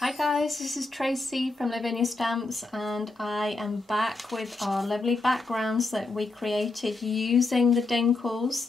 Hi guys, this is Tracey from Lavinia Stamps and I am back with our lovely backgrounds that we created using the Dinkles.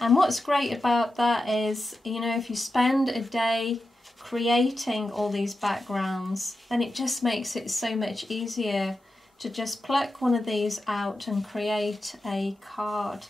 And what's great about that is, you know, if you spend a day creating all these backgrounds, then it just makes it so much easier to just pluck one of these out and create a card.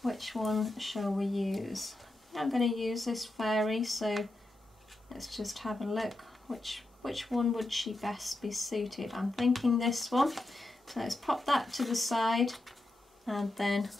Which one shall we use? I'm going to use this fairy so let's just have a look which which one would she best be suited. I'm thinking this one. So let's pop that to the side and then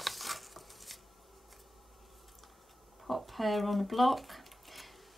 pop her on a block.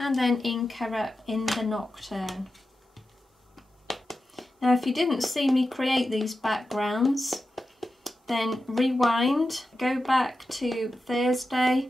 And then ink her up in the Nocturne. Now if you didn't see me create these backgrounds then rewind, go back to Thursday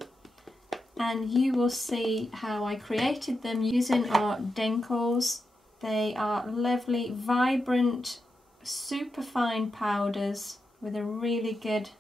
and you will see how I created them using our Dinkles. They are lovely, vibrant, super fine powders with a really good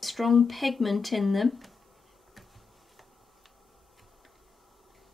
strong pigment in them.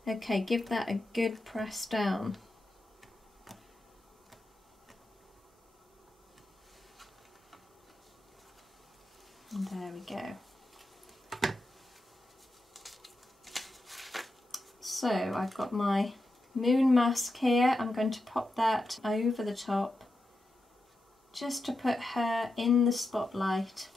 Okay, give that a good press down. And there we go. So I've got my moon mask here. I'm going to pop that over the top just to put her in the spotlight.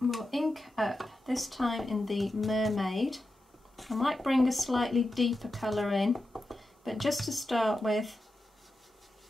We'll ink up, this time in the Mermaid. I might bring a slightly deeper colour in, but just to start with,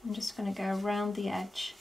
I'm just going to go around the edge.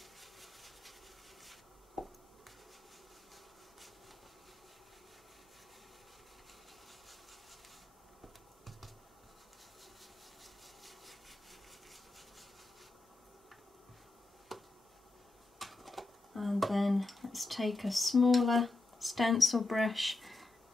and then let's take a smaller stencil brush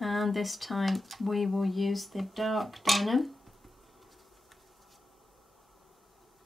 and this time we will use the dark denim.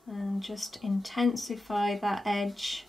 And just intensify that edge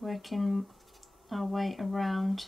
working our way around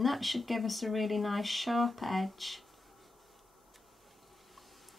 and that should give us a really nice sharp edge.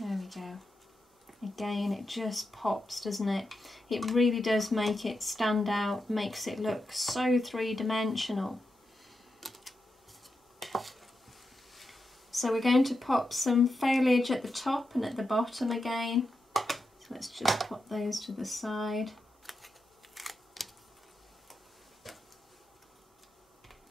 There we go. Again, it just pops, doesn't it? It really does make it stand out, makes it look so three-dimensional. So we're going to pop some foliage at the top and at the bottom again. So let's just pop those to the side.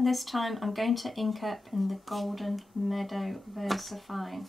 And this time I'm going to ink up in the Golden Meadow VersaFine.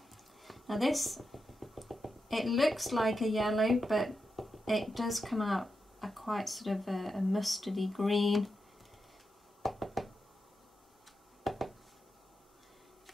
Now this, it looks like a yellow but it does come out a quite sort of a, a mustardy green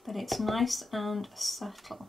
but it's nice and subtle.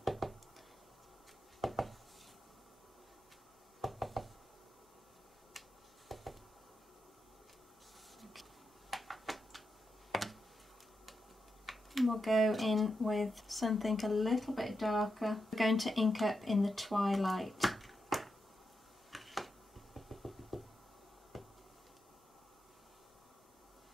We'll go in with something a little bit darker. We're going to ink up in the twilight.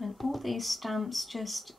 and all these stamps just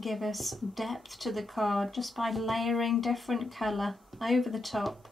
give us depth to the card just by layering different colour over the top.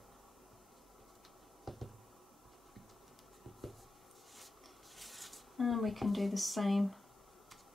And we can do the same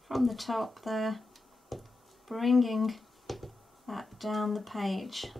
from the top there, bringing that down the page.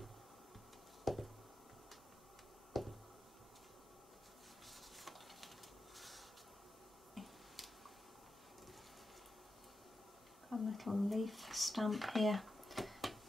A little leaf stamp here.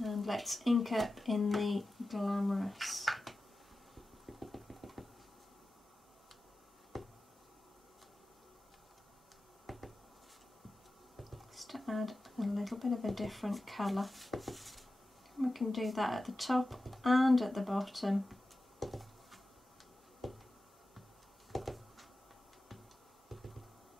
And let's ink up in the glamorous. Just to add a little bit of a different colour. We can do that at the top and at the bottom.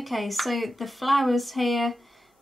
Okay, so the flowers here,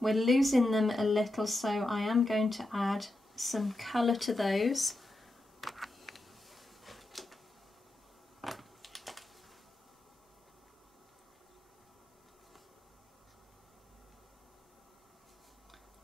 we're losing them a little, so I am going to add some colour to those.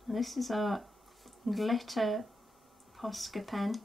This is our glitter Posca pen.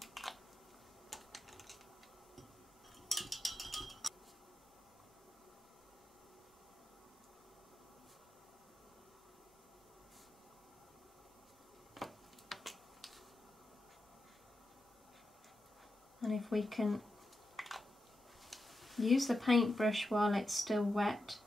And if we can use the paintbrush while it's still wet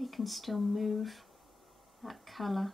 we can still move that colour.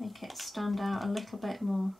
Make it stand out a little bit more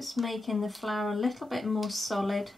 just making the flower a little bit more solid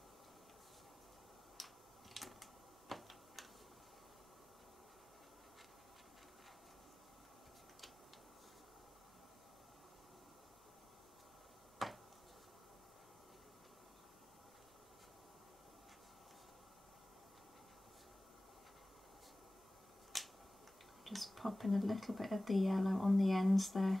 just popping a little bit of the yellow on the ends there.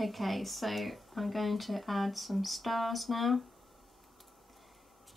Okay, so I'm going to add some stars now.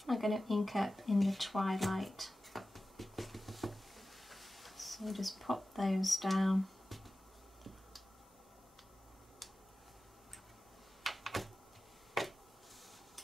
I'm going to ink up in the twilight. So just pop those down.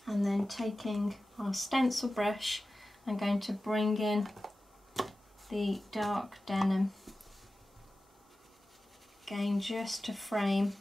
And then taking our stencil brush, I'm going to bring in the dark denim. Again, just to frame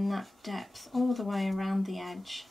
giving that depth all the way around the edge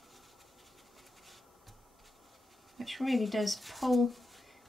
which really does pull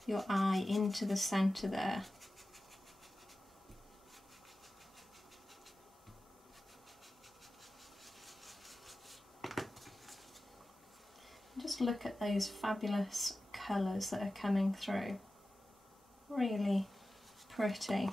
your eye into the centre there. Just look at those fabulous colours that are coming through. Really pretty.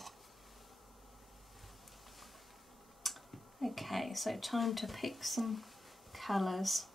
Okay, so time to pick some colours.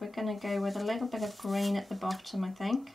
We're going to go with a little bit of green at the bottom, I think.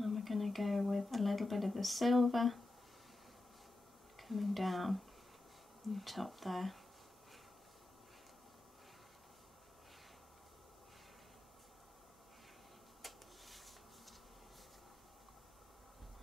And we're going to go with a little bit of the silver coming down on top there.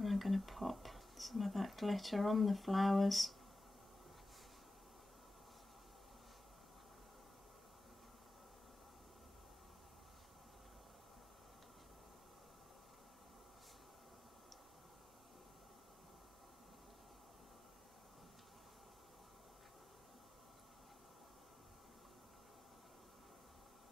And I'm going to pop some of that glitter on the flowers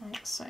like so.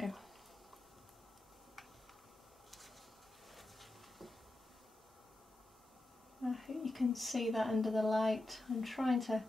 I hope you can see that under the light. I'm trying to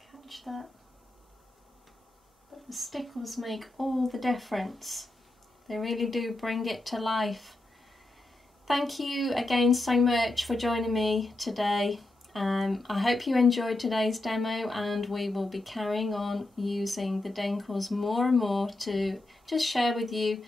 catch that. But the stickles make all the difference. They really do bring it to life. Thank you again so much for joining me today. Um, I hope you enjoyed today's demo and we will be carrying on using the Dinkles more and more to just share with you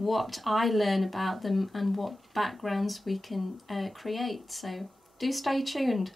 what I learn about them and what backgrounds we can uh, create. So do stay tuned.